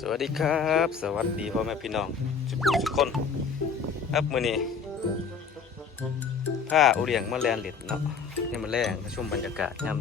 สวัสดีครับ สวัสดีพ่อแม่พี่น้องทุกทุกคน ครับมื้อนี้ผ้าอุเรียงมาแลนเล็ดเนาะนี่มาแรงมาชมบรรยากาศยาม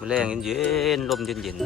มาแรงเย็นๆลมเย็น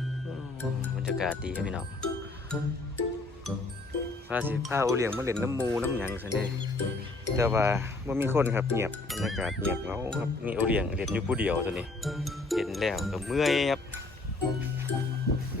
ๆบรรยากาศดีครับพี่น้องผ้าสิผ้าอุเรียงมาเล่นน้ำมูน้ำหยังซั่นเด้แต่ว่าบ่มีคนครับเงียบบรรยากาศเงียบเงาครับมีอุเรียงเล่นอยู่ผู้เดียวตัวนี้เห็นแล้วก็เมื่อยครับ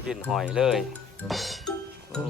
กินหอยเลยโอ้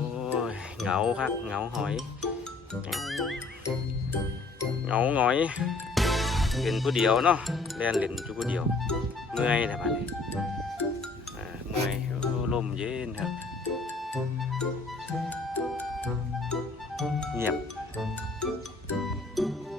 ยเหงาครับเหงาหอยเหงาหงอยเป็นผู้เดียวเนาะแล่นเล่นอยู่ผู้เดียว เมื่อยแต่บัดนี้อ่เมื่อยลมเย็นครับเงียบ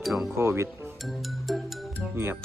ช่วงโควิด เงียบ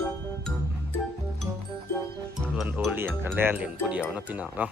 ส่วนโอเลี้ยงกันแล่นเล่นผู้เดียวเนาะพี่น้องเนาะ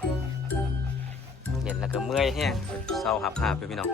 เห็นแล้วก็เมื่อยแห้งเศร้าหับหาบไปพี่น้อง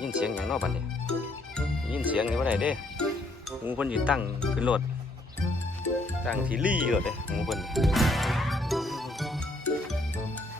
ยินเสียงอย่างนอกบัดนี้ได้ยินเสียงนี่ว่าไหนเด้หูเพิ่นอยู่ตั้งขึ้นรถตั้งที่ลี่รถเด้หูเพิ่น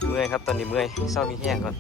เมื่อยครับตอนนี้เมื่อยเศร้ามีแห้งก่อน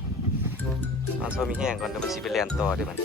นอนเศร้ามีแห้งก่อนเดี๋ยวมันสิไปเรียนต่อเดี๋ยวมัน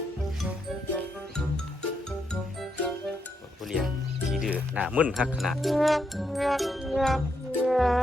ผู้เลี้ยงขี้ ดื้อหน้ามึนคักขนาด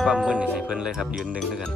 ความมึนนี่ให้เพิ่นเลยครับยืนหนึ่งเท่ากัน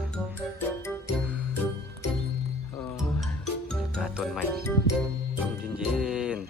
กาต้นใหม่ลมเย็นๆ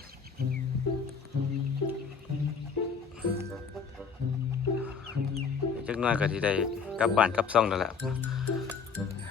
จักน้อยก็ที่ได้กลับบ้านกลับซ่องแล้วแหละ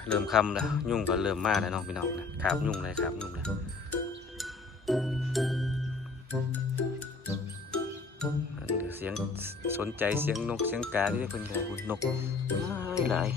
เริ่มคำแล้วยุ่งก็เริ่มมากแล้วน้องพี่น้องนะขาบยุ่งเลยขาบยุ่งเลย เสียงสนใจเสียงนกเสียงกาที่เป็นไงคุณนกหลาย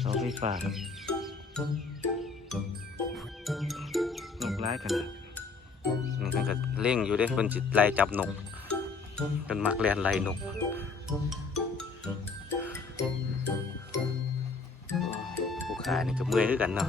เสาไฟฟ้าครับนกร้ายขนาดนี่มันก็เล่งอยู่เด้เป็นจิตไล่จับนกเป็นมักแลนไล่นกผู้ขายนี่ก็เมื่อยคือกันเนาะ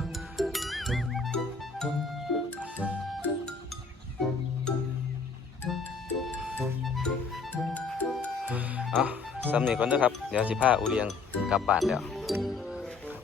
เอาสำเนียก่อนนะครับ เดี๋ยวสิพาอุเรียงกลับบ้านแล้ว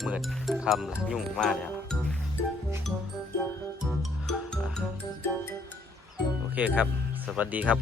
เมื่อคำละยุ่งมากแล้วอะโอเคครับ สวัสดีครับ